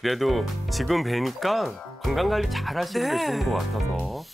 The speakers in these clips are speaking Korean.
그래도 지금 뵈니까 건강 관리 잘 하시는 게 네. 좋은 것 같아서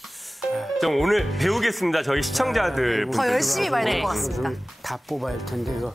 좀 오늘 배우겠습니다. 저희 시청자들 더. 열심히 봐야 될 네. 것 같습니다. 좀다 뽑아야 할 텐데 이거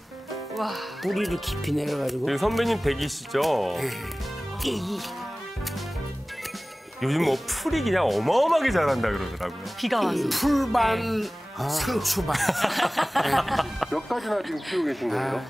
와. 뿌리를 깊이 내려가지고 저희 선배님 댁이시죠? 이 요즘 뭐 풀이 그냥 어마어마하게 자란다 그러더라고요. 비가 와서. 풀반 상추반 몇 가지나 지금 키우고 계신 거예요?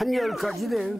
한 열 가지 돼요.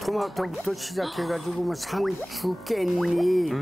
토마토부터 시작해가지고 뭐 상추, 깻잎,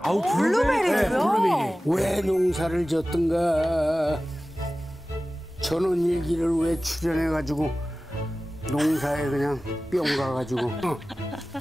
아우 블루베리도요? 왜 농사를 졌던가 전원 일기를 왜 출연해가지고 농사에 그냥 뿅 가가지고 어,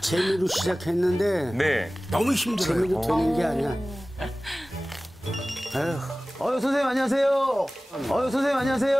재미로 시작했는데 네. 너무 힘들어요. 재미로 되는 게 아니야. 어유 선생님 안녕하세요. 어유 선생님 안녕하세요.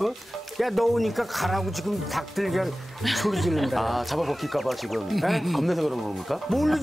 어? 야, 너 오니까 가라고 지금 닭들 그냥 소리 지른다. 아 잡아 먹힐까봐 지금 겁내서 그런 겁니까? 모르지,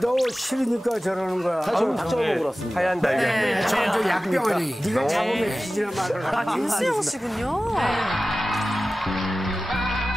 너 싫으니까 저러는 거야. 사실 오늘 닭 잡아 먹으러 왔습니다. 하얀 달걀. 네. 저, 저 약병아니. 네가 잡으면 피지나 말을 아, 김수영 씨군요.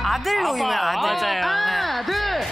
아들 놈이면 아들. 맞아요.